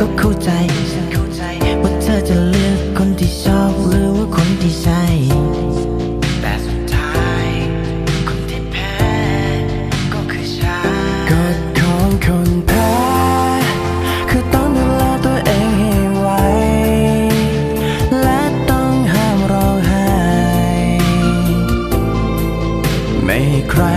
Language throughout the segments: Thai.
ก็เข้าใจฉันเข้าใจว่าเธอจะเลือก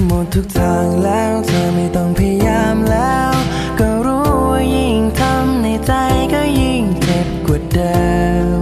ก็หมดทุกทางแล้ว เธอไม่ต้องพยายามแล้ว ก็รู้ว่ายิ่งทำในใจก็ยิ่งเจ็บกว่าเดิม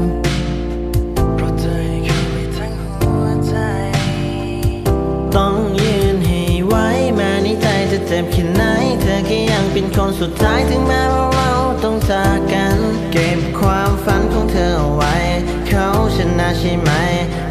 เพราะเธอให้เข้าไปทั้งหัวใจ ต้องยืนให้ไหวแม้ในใจจะเจ็บแค่ไหน เธอก็ยังเป็นคนสุดท้ายถึงแม้ว่าเราต้องจากกัน เก็บความฝันของเธอเอาไว้ เขาชนะใช่ไหม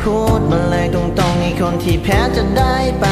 พูดมาเลยตรงๆให้คนที่แพ้จะได้ไป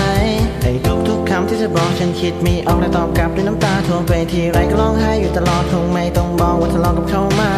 ทุกๆคำที่เธอบอกฉันคิดไมีออกและตอบกลับด้วยน้ำตาท่วมไปทีไรก็ร้องไห้อยู่ตลอดคงไม่ต้องบอกว่าทะเลาะกับเขามา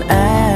าม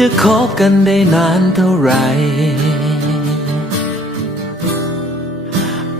จะคบกันได้นานเท่าไหร่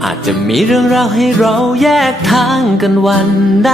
อาจจะมีเรื่องราวให้เราแยกทางกันวันใด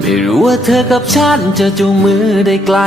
ไม่รู้ว่าเธอกับฉันจะจูงมือได้ไกล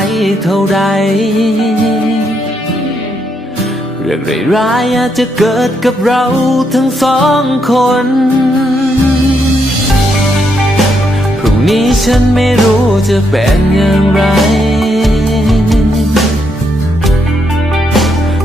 เท่าใด เรื่องร้ายๆอาจจะเกิดกับเราทั้งสองคน พรุ่งนี้ฉันไม่รู้จะเป็นอย่างไร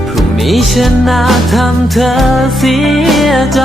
พรุ่งนี้ฉันน่าทำเธอเสียใจ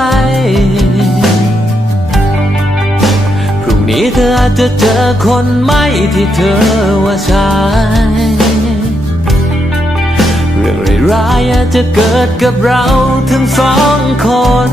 พรุ่งนี้เธออาจจะเจอคนไม่ที่เธอว่าใช่เรื่องร้ายๆอาจจะเกิดกับเราทั้งสองคน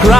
ใคร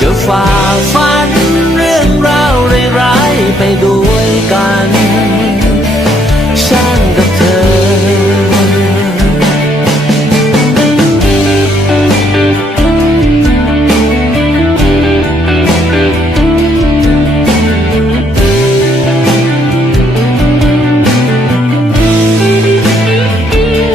จะฝ่าฟันเรื่องราวร้ายๆไปด้วยกัน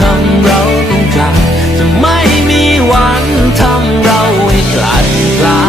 ทำเราต้องจากจะไม่มีวันทำเราให้กลัดกลา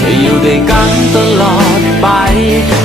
จะอยู่ด้วยกันตลอดไป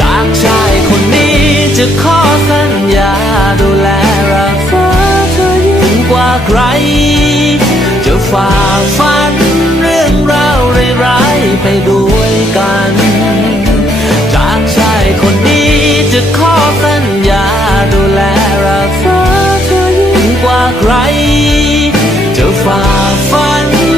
จากชายคนนี้จะขอสัญญา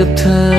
กับเธอ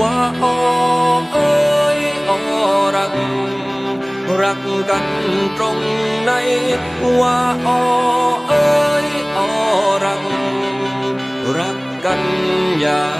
ว่าออเอ้ยออรัก รักกันตรงไหน ว่าออเอ้ยออรัก รักกันอย่าง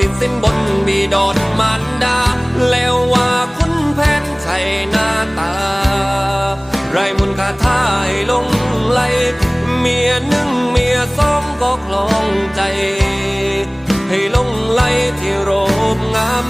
ติดสินบนบีดอนมารดา แล้วว่าคุณแผนใช่หน้าตา ไรมุนคาท่ายลงไหลเมียหนึ่งเมียสองก็คลองใจ ให้ลงไหลที่โรบงาม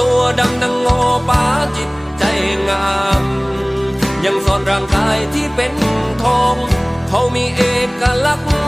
ตัวดำดังงอป้าจิตใจงาม ยังซ่อนร่างกายที่เป็นทอง เขามีเอกลักษณ์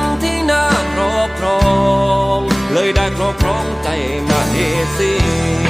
ยได้ครอบครองใจมาเฮซี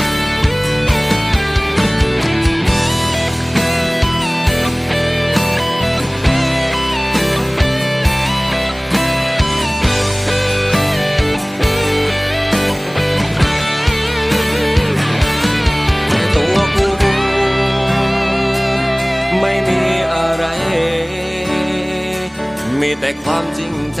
มีแต่ความจริงใจ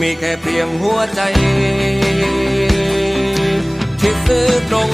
มีแค่เพียงหัวใจ ที่ซื่อตรง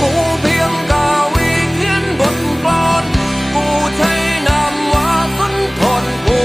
กูเพียงกาวีเขียนบทกลอน กูใช้นามว่าสุนทรกู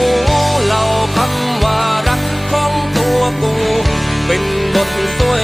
เล่าคำว่ารักของตัวกู เป็นบทสวย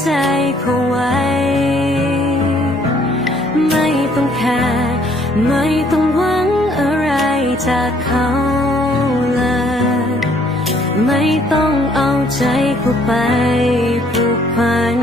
ใจเขาไว้ ไม่ต้องแคร์ไม่ต้องหวังอะไรจากเขาเลย ไม่ต้องเอาใจเขาไปผูกพัน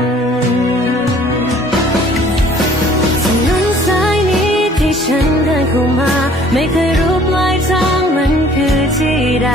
ถนนสายนี้ที่ฉันเดินเข้ามา ไม่เคยรู้ปลายทางมันคือที่ใด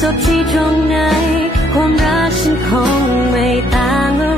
จบที่ตรงไหนความรักฉันคงไม่ต่าง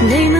อ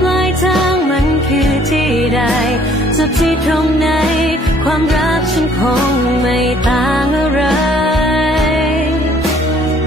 ปลายทางมันคือที่ใดจบที่ตรงไหน ความรักฉันคงไม่ต่างอะไร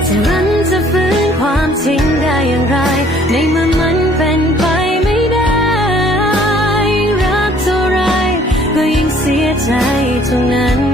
จะรันจะฟื้นความจริงได้อย่างไร ในเมื่อมันเป็นไปไม่ได้ยิ่งรักเท่าไรก็ยิ่งเสียใจเท่านั้น